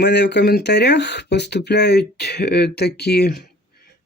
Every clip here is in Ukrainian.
У мене в коментарях поступляють е, такі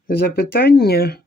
запитання,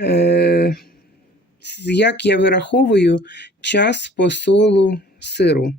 е, як я вираховую час посолу сиру.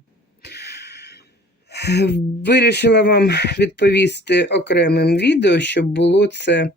Е, Вирішила вам відповісти окремим відео, щоб було це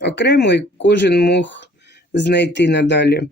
окремо і кожен мог знайти надалі.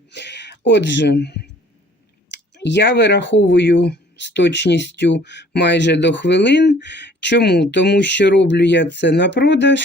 Отже, я вираховую з точністю майже до хвилин. Чому? Тому що роблю я це на продаж.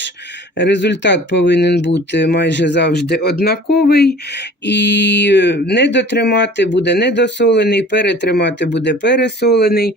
Результат повинен бути майже завжди однаковий, і не дотримати буде недосолений, перетримати буде пересолений.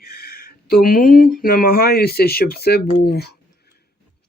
Тому намагаюся, щоб це був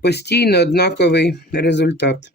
постійно однаковий результат.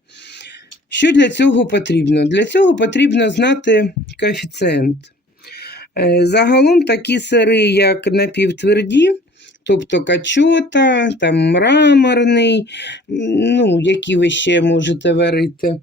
Що для цього потрібно? Для цього потрібно знати коефіцієнт. Е, Загалом такі сири, як напівтверді, тобто качота, там мраморний, ну, які ви ще можете варити,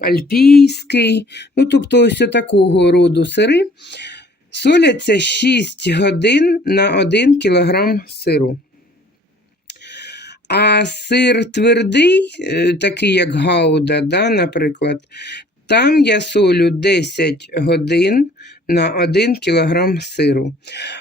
альпійський, ну, тобто ось такого роду сири, соляться 6 годин на 1 кг сиру. А сир твердий, е, такий як гауда, да, наприклад, там я солю 10 годин на 1 кг сиру.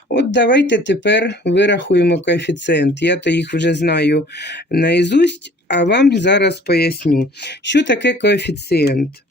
От давайте тепер вирахуємо коефіцієнт. Я то їх вже знаю наізусть, а вам зараз поясню, що таке коефіцієнт.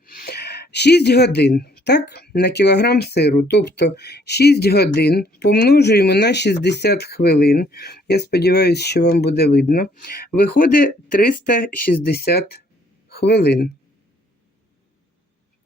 6 годин так, на кілограм сиру. Тобто 6 годин помножуємо на 60 хвилин. Я сподіваюся, що вам буде видно. Виходить 360 хвилин.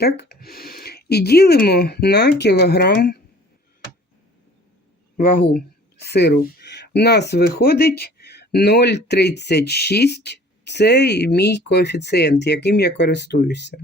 Так? І ділимо на кілограм вагу сиру. У нас виходить 0,36. Це мій коефіцієнт, яким я користуюся.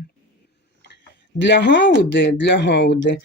Для гауди, для гауди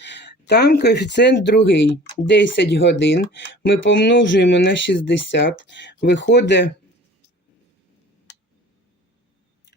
там коефіцієнт другий 10 годин. Ми помножуємо на 60, виходить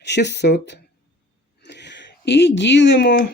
600. І ділимо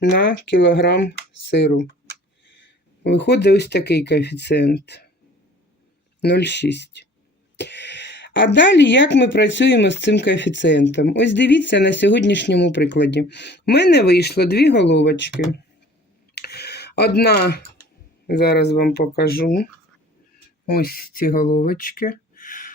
на кілограм сиру. Виходить ось такий коефіцієнт 0,6. А далі, як ми працюємо з цим коефіцієнтом? Ось дивіться на сьогоднішньому прикладі. У мене вийшло дві головочки. Одна, зараз вам покажу. Ось ці головочки.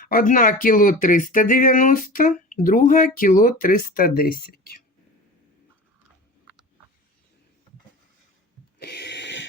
Одна кіло 390, друга кіло 310.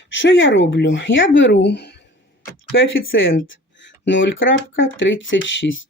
Що я роблю? Я беру коефіцієнт 0,36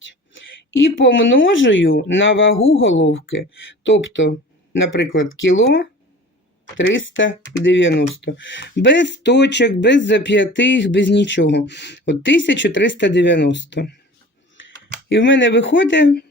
і помножую на вагу головки. Тобто, наприклад, кіло 390. Без точок, без зап'ятих, без нічого. От 1390. І в мене виходить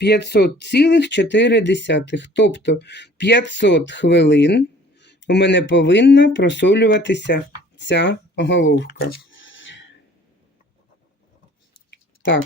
500,4. Тобто 500 хвилин у мене повинна просолюватися ця головка. Так.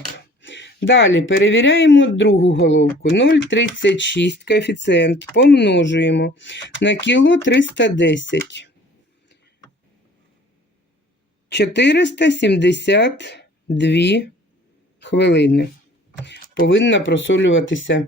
Далі перевіряємо другу головку. 0,36 коефіцієнт помножуємо на кіло 310. 472 хвилини. Повинна просолюватися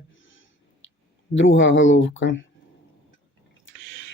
друга головка.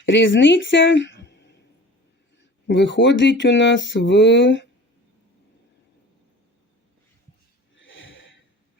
Різниця виходить у нас в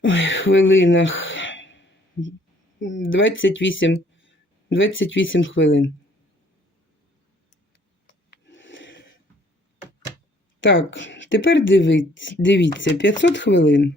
Ой, хвилинах 28, 28 хвилин. Так, тепер дивіться, дивіться 500 хвилин.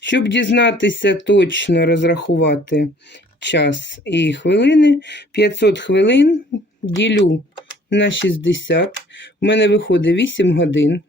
Щоб дізнатися точно розрахувати час і хвилини, 500 хвилин ділю на 60. У мене виходить 8 годин.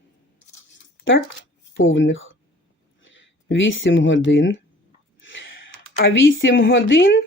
Так, повних. 8 годин. А 8 годин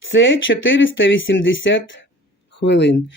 це 480 хвилин.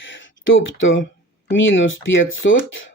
Тобто мінус 500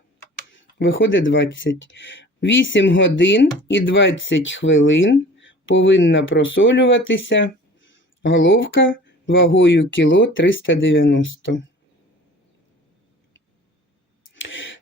виходить 20. 8 годин і 20 хвилин повинна просолюватися головка вагою кіло 390.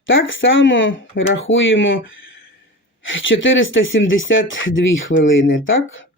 Так само рахуємо 472 хвилини, так?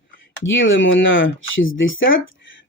Ділимо на 60,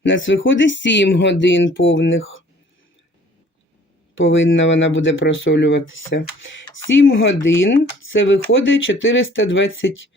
у нас виходить 7 годин повних. Повинна вона буде просолюватися. 7 годин це виходить 420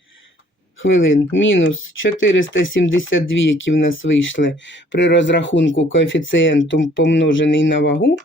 хвилин. Мінус 472, які в нас вийшли при розрахунку коефіцієнту помножений на вагу.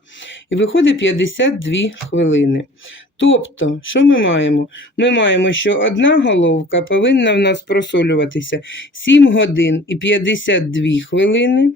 І виходить 52 хвилини. Тобто, що ми маємо? Ми маємо, що одна головка повинна в нас просолюватися 7 годин і 52 хвилини.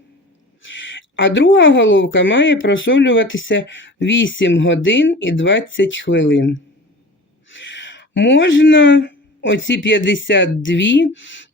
А друга головка має просолюватися 8 годин і 20 хвилин. Можна оці 52,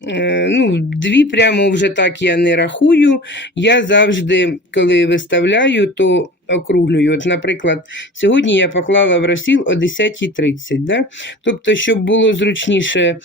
е, ну, дві прямо вже так я не рахую. Я завжди, коли виставляю, то округлюю. От, наприклад, сьогодні я поклала в розсіл о 10.30. Да? Тобто, щоб було зручніше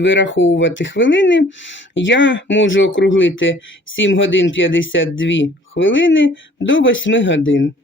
вираховувати хвилини, я можу округлити 7 годин 52 хвилини до 8 годин.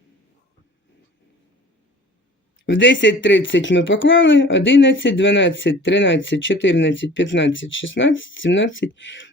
В 10.30 ми поклали 11, 12, 13, 14, 15, 16, 17,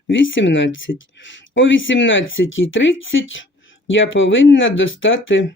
18. О 18.30 я повинна достати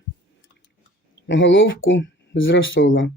головку з розсола.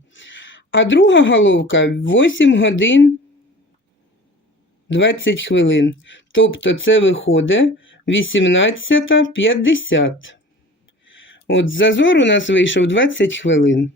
А друга головка 8 годин 20 хвилин. Тобто це виходить 18.50. От зазор у нас вийшов 20 хвилин.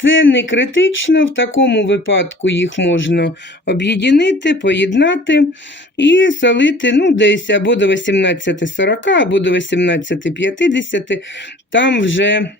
Це не критично, в такому випадку їх можна об'єднати, поєднати і солити ну, десь або до 18.40, або до 18.50, там вже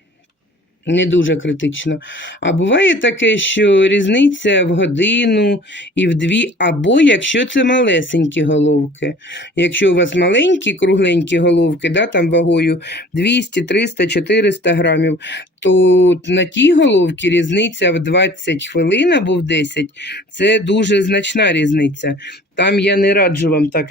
не дуже критично. А буває таке, що різниця в годину і в дві, або якщо це малесенькі головки. Якщо у вас маленькі, кругленькі головки, да, там вагою 200, 300, 400 грамів, то на тій головці різниця в 20 хвилин або в 10 це дуже значна різниця. Там я не раджу вам так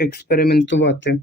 експериментувати.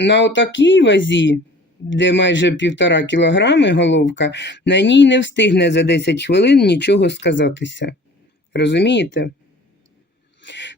На отакій вазі, де майже півтора кілограми головка, на ній не встигне за 10 хвилин нічого сказатися. Розумієте?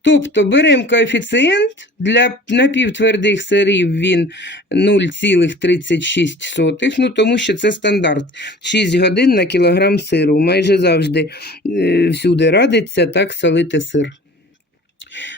Тобто беремо коефіцієнт для напівтвердих сирів він 0,36, ну тому що це стандарт. 6 годин на кілограм сиру. Майже завжди е, всюди радиться так солити сир.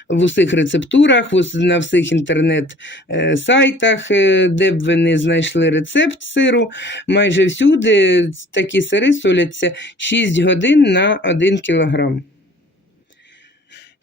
В усіх рецептурах, на всіх інтернет-сайтах, е, де б ви не знайшли рецепт сиру, майже всюди такі сири соляться 6 годин на 1 кілограм.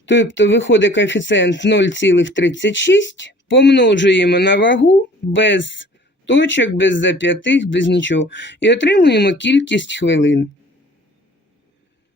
Тобто виходить коефіцієнт 0,36, помножуємо на вагу без точок, без зап'ятих, без нічого. І отримуємо кількість хвилин,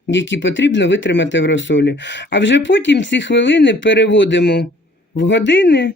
які потрібно витримати в розсолі. А вже потім ці хвилини переводимо в години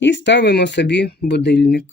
і ставимо собі будильник.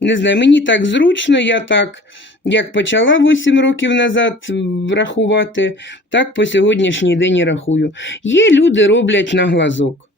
Не знаю, мені так зручно, я так, як почала 8 років назад рахувати, так по сьогоднішній день і рахую. Є люди роблять на глазок.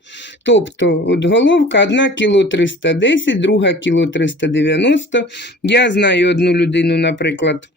Тобто, от головка 1 кіло 310, друга кіло 390. Я знаю одну людину, наприклад,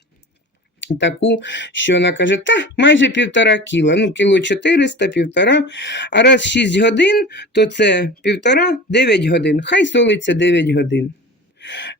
таку, що вона каже, та майже півтора кіла, ну кіло 400, півтора, а раз 6 годин, то це півтора 9 годин. Хай солиться 9 годин.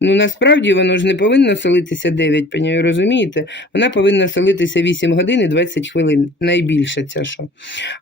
Ну, насправді воно ж не повинно солитися 9, пані, розумієте? Вона повинна солитися 8 годин і 20 хвилин, найбільша ця що.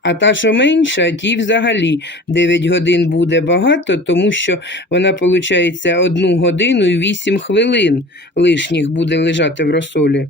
А та, що менша, тій взагалі 9 годин буде багато, тому що вона, виходить, 1 годину і 8 хвилин лишніх буде лежати в розсолі.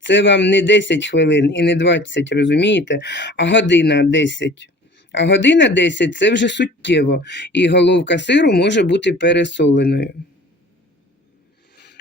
Це вам не 10 хвилин і не 20, розумієте? А година 10. А година 10 це вже суттєво, і головка сиру може бути пересоленою.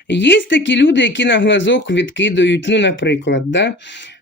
Є такі люди, які на глазок відкидають, ну, наприклад, да?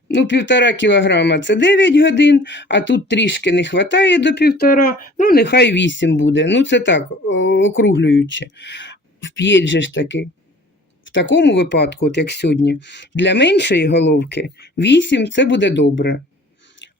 ну, півтора кілограма це 9 годин, а тут трішки не вистачає до півтора, ну, нехай 8 буде. Ну, це так, округлюючи. Вп'єть же ж таки. Такому випадку, от як сьогодні, для меншої головки 8 це буде добре.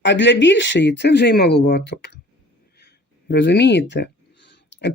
А для більшої це вже й малувато. б. Розумієте?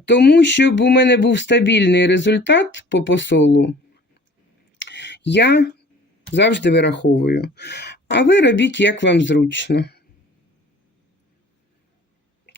Тому, щоб у мене був стабільний результат по посолу, я Завжди вираховую. А ви робіть, як вам зручно.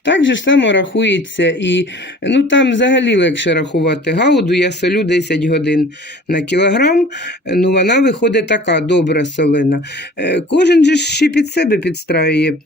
Так же само рахується і ну там взагалі легше рахувати. Гауду я солю 10 годин на кілограм, ну вона виходить така добра солена. Е, Кожен же ще під себе підстраює,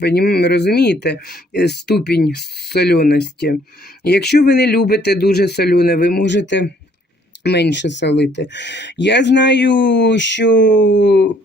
розумієте, е, ступінь сольоності. Якщо ви не любите дуже солене, ви можете менше солити. Я знаю, що,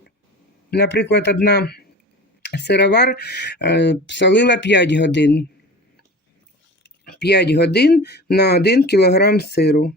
наприклад, одна сировар е, солила 5 годин. 5 годин на 1 кілограм сиру.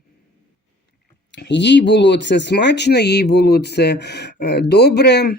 Їй було це смачно, їй було це е, добре,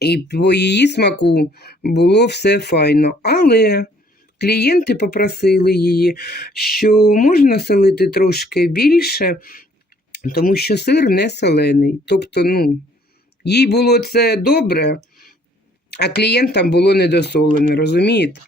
і по її смаку було все файно. Але клієнти попросили її, що можна солити трошки більше, тому що сир не солений. Тобто, ну, їй було це добре, а клієнтам було недосолене, розумієте?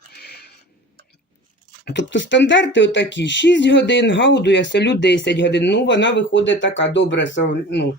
Тобто стандарти отакі: 6 годин, гауду я солю 10 годин. Ну, вона виходить така добре, ну,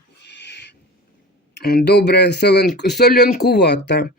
добре солянкувата.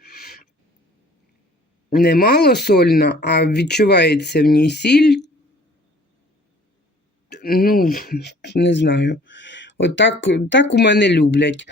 Не мало сольна, а відчувається в ній сіль. Ну, не знаю. Отак так у мене люблять.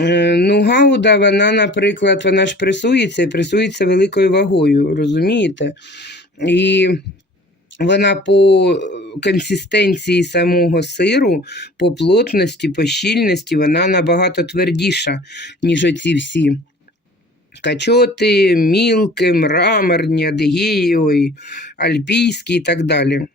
Е, Ну, гауда, вона, наприклад, вона ж пресується і пресується великою вагою, розумієте? І вона по консистенції самого сиру, по плотності, по щільності, вона набагато твердіша, ніж оці всі качоти, мілки, мраморні, адигеї, альпійські і так далі.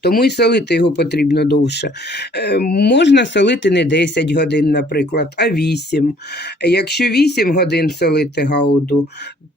Тому і солити його потрібно довше. Е, можна солити не 10 годин, наприклад, а 8. Якщо 8 годин солити гауду,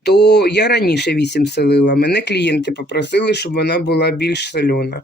то я раніше 8 солила. Мене клієнти попросили, щоб вона була більш солена.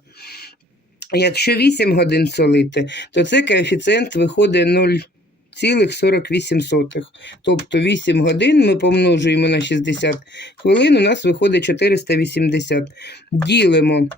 Якщо 8 годин солити, то це коефіцієнт виходить 0,48. Тобто 8 годин ми помножуємо на 60 хвилин, у нас виходить 480. Ділимо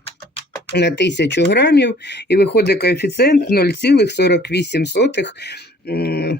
на 1000 грамів і виходить коефіцієнт 0,48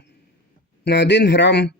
на 1 грам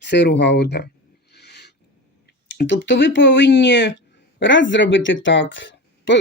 сиру гауда. Тобто ви повинні раз зробити так,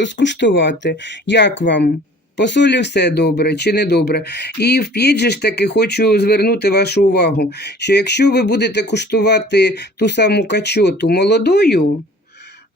скуштувати, як вам. По солі все добре чи не добре. І в п'єть же ж таки хочу звернути вашу увагу, що якщо ви будете куштувати ту саму качоту молодою,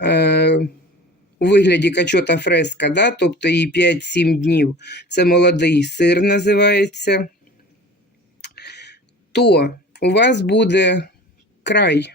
е, у вигляді качота фреска, да? тобто їй 5-7 днів, це молодий сир називається, то у вас буде край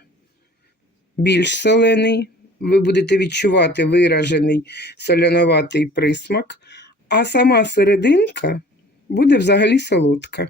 більш солений, ви будете відчувати виражений соляноватий присмак, а сама серединка буде взагалі солодка.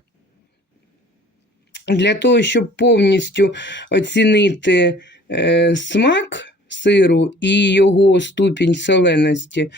Для того, щоб повністю оцінити е, смак сиру і його ступінь соленості,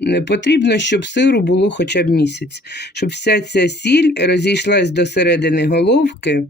е, потрібно, щоб сиру було хоча б місяць, щоб вся ця сіль розійшлась до середини головки.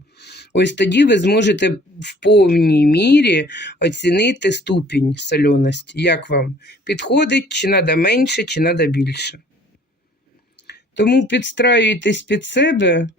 Ось тоді ви зможете в повній мірі оцінити ступінь сольоності. Як вам підходить, чи треба менше, чи треба більше. Тому підстраюйтесь під себе,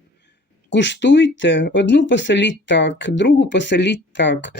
куштуйте, одну посоліть так, другу посоліть так.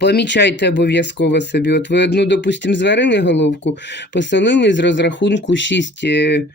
Помічайте обов'язково собі. От ви одну, допустимо, зварили головку, поселили з розрахунку 6 е,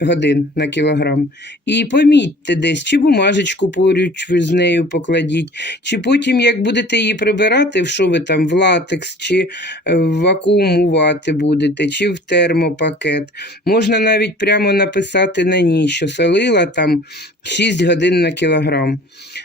годин на кілограм. І помітьте десь, чи бумажечку поруч з нею покладіть, чи потім, як будете її прибирати, в що ви там, в латекс, чи е, вакуумувати будете, чи в термопакет. Можна навіть прямо написати на ній, що солила там 6 годин на кілограм.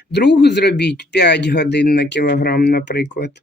Другу зробіть 5 годин на кілограм, наприклад.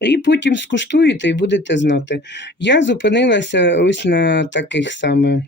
І потім скуштуєте і будете знати. Я зупинилася ось на таких саме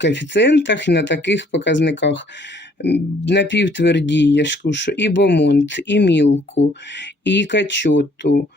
коефіцієнтах на таких показниках. Напівтверді, я ж кушу, і бомонт, і мілку, і качоту.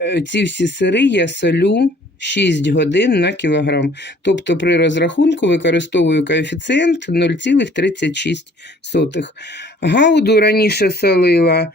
Е, Ці всі сири я солю 6 годин на кілограм. Тобто при розрахунку використовую коефіцієнт 0,36. Гауду раніше солила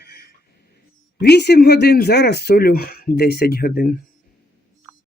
8 годин, зараз солю 10 годин.